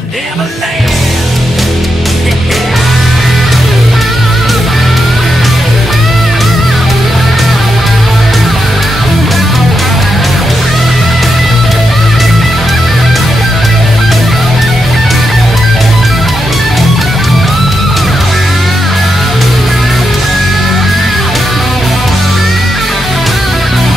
goddamn land.